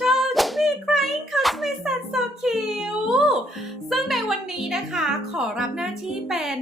ช่อง Me Crying Cause My Son So Cute ซึ่งในวันนี้นะคะขอรับหน้าที่เป็น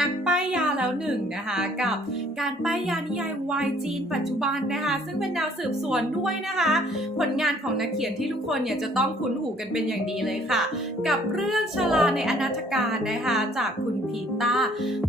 นักป้ายยาแล้วหนึ่งนะคะ กับการป้ายยานิยายวายจีนปัจจุบันนะคะ ซึ่งเป็นแนวสืบสวนด้วยนะคะ ผลงานของนักเขียนที่ทุกคนเนี่ยจะต้องคุ้นหูกันเป็นอย่างดีเลยค่ะ กับเรื่องชลาในอนาถการนะคะ จากคุณพีต้า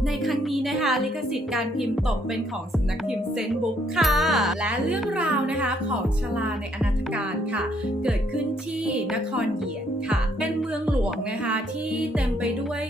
ในครั้งนี้นะคะ ลิขสิทธิ์การพิมพ์ตกเป็นของสำนักพิมพ์เซนบุ๊กค่ะ และเรื่องราวนะคะของชลาในอนาถการค่ะ เกิดขึ้นที่นครเหยียนค่ะ เป็น มืองหลวงนะคะที่เต็มไปด้วย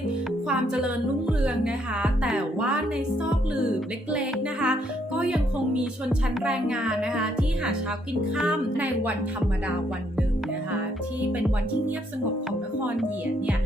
ความเจริญรุ่งเรืองนะคะ แต่ว่าในซอกหลืบเล็กๆนะคะ ก็ยังคงมีชนชั้นแรงงานนะคะ ที่หาเช้ากินข้ามในวันธรรมดาวันหนึ่งนะคะ ที่เป็นวันที่เงียบสงบของนครเหยียนเนี่ย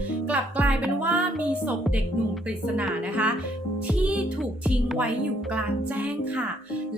ศพเด็กหนุ่มปริศนานะคะ ที่ถูกทิ้งไว้อยู่กลางแจ้งค่ะ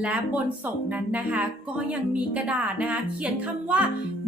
และบนศพนั้นนะคะ ก็ยังมีกระดาษนะคะ เขียนคำว่า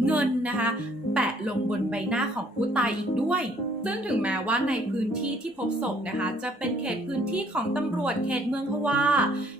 เงินนะคะ แปะลงบนใบหน้าของผู้ตายอีกด้วยซึ่งถึงแม้ว่าในพื้นที่ที่พบศพนะคะ จะเป็นเขตพื้นที่ของตำรวจเขตเมืองฮวา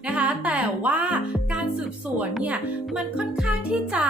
นะคะ แต่ว่าการสืบสวนเนี่ยมันค่อนข้างที่จะ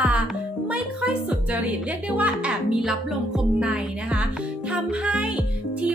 ไม่ค่อยสุจริต เรียกได้ว่าแอบมีลับลมคมในนะคะทำให้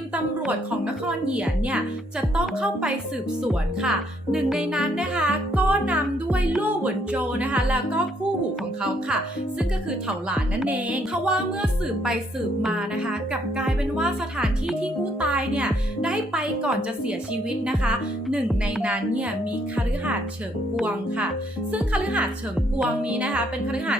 มตำรวจของนครเหยียนเนี่ยจะต้องเข้าไปสืบสวนค่ะ หนึ่งในนั้นนะคะก็นำด้วยลู่หวนโจนะคะ แล้วก็คู่หูของเขา ค่ะ ซึ่งก็คือเถาหลานนั่นเองทว่าเมื่อสืบไปสืบมานะคะกับกลายเป็นว่าสถานที่ที่ผู้ตายเนี่ยได้ไปก่อนจะเสียชีวิตนะคะหนึ่งในนั้นเนี่ยมีคฤหาสน์เฉิงกวงค่ะ ซึ่งคฤหาสน์เฉิงกวงนี้นะคะ เป็นคฤหาส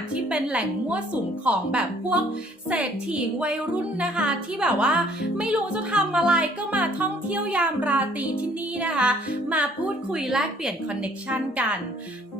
น์ที่เป็นแหล่งมั่วสุมของแบบพวกเศรษฐีวัยรุ่นนะคะ ที่แบบว่าไม่รู้จะทำอะไรก็มาท่องเที่ยวยามราตรีที่นี่นะคะ มาพูดคุยแลกเปลี่ยนคอนเน็กชันกัน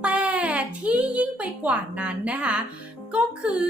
แต่ที่ยิ่งไปกว่านั้นนะคะก็คือ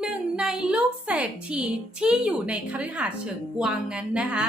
หนึ่งในลูกเศรษฐีที่อยู่ในคฤหาสน์เฉิงกวางนั้นนะคะ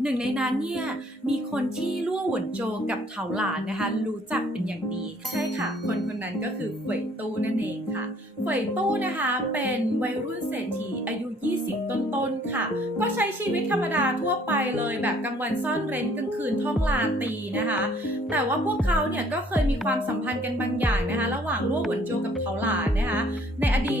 หนึ่งในนั้นเนี่ยมีคนที่ล่วหวนโจกับเถาหลานนะคะ รู้จักเป็นอย่างดีใช่ค่ะ คนคนนั้นก็คือเฟยตู้นั่นเองค่ะเฟยตู้นะคะเป็นวัยรุ่นเศรษฐีอายุ 20 ต้นๆค่ะ ก็ใช้ชีวิตธรรมดาทั่วไปเลยแบบกลางวันซ่อนเร้นกลางคืนท่องลาตีนะคะ แต่ว่าพวกเขาเนี่ยก็เคยมีความสัมพันธ์กันบางอย่างนะคะ ระหว่างล่วหวนโจกับเถาหลานนะคะ ในอดี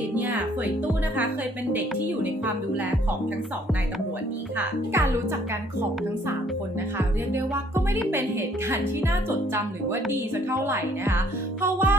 ตเนี่ยเฟยตู้นะคะเคยเป็นเด็กที่อยู่ในความดูแลของทั้งสองนายตำรวจนี้ค่ะ การรู้จักกันของทั้ง 3 คนนะคะ เรียกได้ว่าก็ไม่ได้เป็นเหตุการณ์ที่น่าจดจำหรือว่าดีสักเท่าไหร่นะคะ เพราะว่า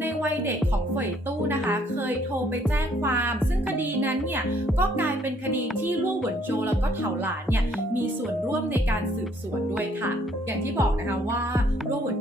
ในวัยเด็กของเฟยตู้นะคะ เคยโทรไปแจ้งความ ซึ่งคดีนั้นเนี่ยก็กลายเป็นคดีที่ลู่หวนโจแล้วก็เถาหลานเนี่ยมีส่วนร่วมในการสืบสวนด้วยค่ะ อย่างที่บอกนะคะว่า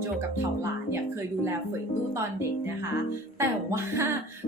โจกับเถาหลานเนี่ยเคยดูแลเฟยตู้ตอนเด็กนะคะ แต่ว่า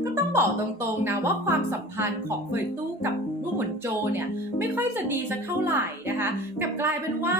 ก็ต้องบอกตรงๆนะว่าความสัมพันธ์ของเฟยตู้กับ ลูกหมุนโจเนี่ยไม่ค่อยจะดีสักเท่าไหร่นะคะกลับกลายเป็นว่า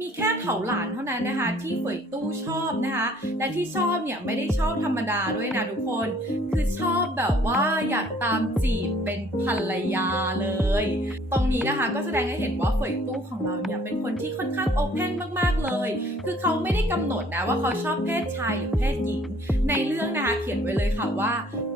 มีแค่เถาหลานเท่านั้นนะคะที่เฟยตู้ชอบนะคะและที่ชอบเนี่ยไม่ได้ชอบธรรมดาด้วยนะทุกคน คือชอบแบบว่าอยากตามจีบเป็นภรรยาเลย ตรงนี้นะคะก็แสดงให้เห็นว่าเฟยตู้ของเราเนี่ยเป็นคนที่ค่อนข้างโอเพนมากๆเลย คือเขาไม่ได้กำหนดนะว่าเขาชอบเพศชายหรือเพศหญิง ในเรื่องนะคะเขียนไว้เลยค่ะว่า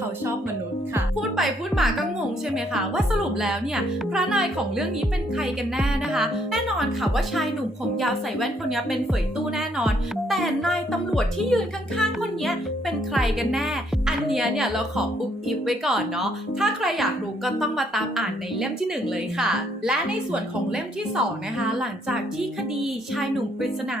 เขาชอบมนุษย์ค่ะ พูดไปพูดมาก็งงใช่ไหมคะ ว่าสรุปแล้วเนี่ยพระนายของเรื่องนี้เป็นใครกันแน่นะคะ แน่นอนค่ะว่าชายหนุ่มผมยาวใส่แว่นคนนี้เป็นเฟยตู้แน่นอน แต่นายตำรวจที่ยืนข้างๆคนนี้เป็นใครกันแน่ อันเนี้ยเนี่ยเราขออุบอิบไว้ก่อนเนาะ ถ้าใครอยากรู้ก็ต้องมาตามอ่านในเล่มที่หนึ่งเลยค่ะ และในส่วนของเล่มที่สองนะคะ หลังจากที่คดีชายหนุ่มปริศนา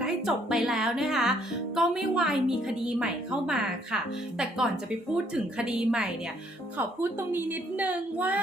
ได้จบไปแล้วนะคะ ก็ไม่วายมีคดีใหม่เข้ามาค่ะ แต่ก่อนจะไปพูดถึงคดีใหม่เนี่ย ขอพูดตรงนี้นิดนึงว่า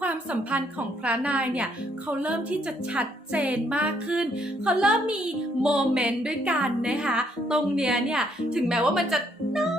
ความสัมพันธ์ของพระนายเนี่ยเขาเริ่มที่จะชัดเจนมากขึ้น เขาเริ่มมีโมเมนต์ด้วยกันนะคะ ตรงเนี้ยเนี่ยถึงแม้ว่ามันจะน้อ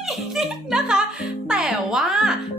ยนิด นะคะ แต่ว่า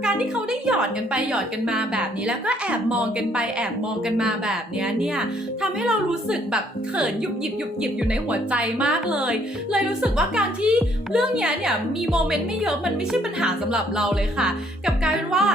การที่เขาได้หยอดกันไปหยอดกันมาแบบนี้ แล้วก็แอบมองกันไปแอบมองกันมาแบบนี้เนี่ยทำให้เรารู้สึกแบบเขินหยุบหยิบหยุบหยิบอยู่ในหัวใจมากเลย เลยรู้สึกว่าการที่เรื่องเนี้ยเนี่ยมีโมเมนต์ไม่เยอะมันไม่ใช่ปัญหาสำหรับเราเลยค่ะ กับกลายเป็นว่า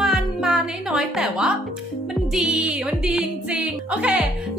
มันมาน้อยๆแต่ว่ามันดีมันดีจริงๆโอเค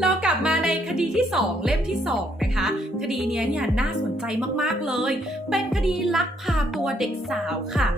เรากลับมาในคดีที่ 2 เล่มที่ 2 คะคดีนี้เนี่ยน่าสนใจมากๆเลย เป็นคดีลักพาตัวเด็กสาวค่ะ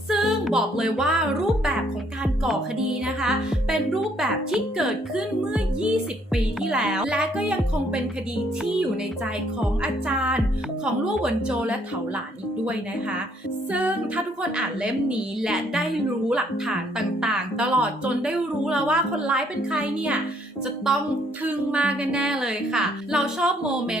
ซึ่งบอกเลยว่ารูปแบบของการก่อคดีนะคะ เป็นรูปแบบที่เกิดขึ้นเมื่อ 20 ปีที่แล้ว และก็ยังคง คดีที่อยู่ในใจของอาจารย์ ของลู่หวนโจและเถาหลานอีกด้วยนะคะ ซึ่งถ้าทุกคนอ่านเล่มนี้และได้รู้หลักฐานต่างๆ ตลอดจนได้รู้แล้วว่าคนร้ายเป็นใครเนี่ยจะต้องทึ่งมากแน่ๆเลยค่ะ เราชอบโมเมน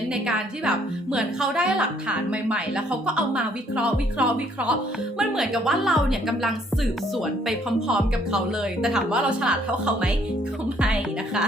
ต์ในการที่แบบเหมือนเขาได้หลักฐานใหม่ ๆ แล้วเขาก็เอามาวิเคราะห์วิเคราะห์วิเคราะห์มันเหมือนกับว่าเราเนี่ยกำลังสืบสวนไปพร้อม ๆ กับเขาเลย แต่ถามว่าเราฉลาดเท่าเขาไหมก็ไม่นะคะ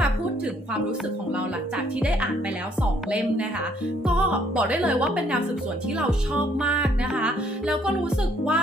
มาพูดถึงความรู้สึกของเราหลังจากที่ได้อ่านไปแล้ว 2 เล่มนะคะ ก็บอกได้เลยว่าเป็นแนวสืบสวนที่เราชอบมากนะคะ แล้วก็รู้สึกว่า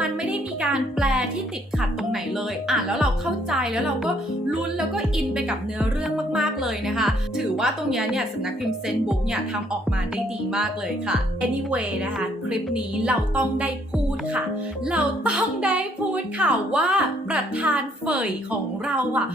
มันไม่ได้มีการแปลที่ติดขัดตรงไหนเลย อ่านแล้วเราเข้าใจแล้วเราก็ลุ้นแล้วก็อินไปกับเนื้อเรื่องมากๆเลยนะคะ ถือว่าตรงนี้เนี่ยสำนักพิมพ์เซนบุ๊กเนี่ยทำออกมาได้ดีมากเลยค่ะ anyway นะคะคลิปนี้เราต้องได้พูดค่ะ เราต้องได้พูดค่ะว่าประธานเฟยของเราอะ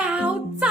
ก้าวใจ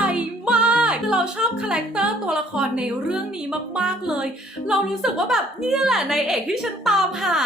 มากคือเราชอบคาแรคเตอร์ตัวละครในเรื่องนี้มากๆเลย เรารู้สึกว่าแบบเนี่ยแหละนายเอกที่ฉันตามหา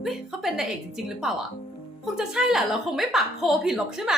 เฮ้ยเขาเป็นนายเอกจริง ๆ หรือเปล่าอะ คงจะใช่แหละเราคงไม่ปักโพผิดหรอกใช่ไหม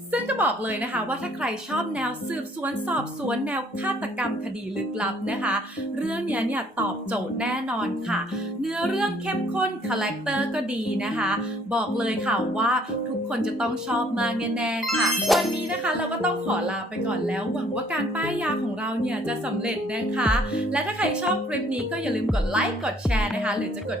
ซึ่งจะบอกเลยนะคะว่าถ้าใครชอบแนวสืบสวนสอบสวนแนวฆาตกรรมคดีลึกลับนะคะ เรื่องเนี้ยเนี่ยตอบโจทย์แน่นอนค่ะ เนื้อเรื่องเข้มข้นคาแรคเตอร์ก็ดีนะคะ บอกเลยค่ะว่าทุกคนจะต้องชอบมากแน่ๆค่ะ วันนี้นะคะเราก็ต้องขอลาไปก่อนแล้ว หวังว่าการป้ายยาของเราเนี่ยจะสำเร็จนะคะ และถ้าใครชอบคลิปนี้ก็อย่าลืมกดไลค์กดแชร์นะคะ หรือจะกด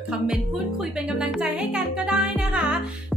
คอมเมนต์พูดคุยเป็นกำลังใจให้กันก็ได้นะคะ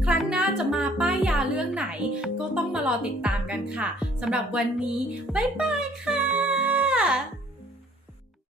ครั้งหน้าจะมาป้ายยาเรื่องไหน ก็ต้องมารอติดตามกันค่ะสำหรับวันนี้ บ๊ายบายค่ะ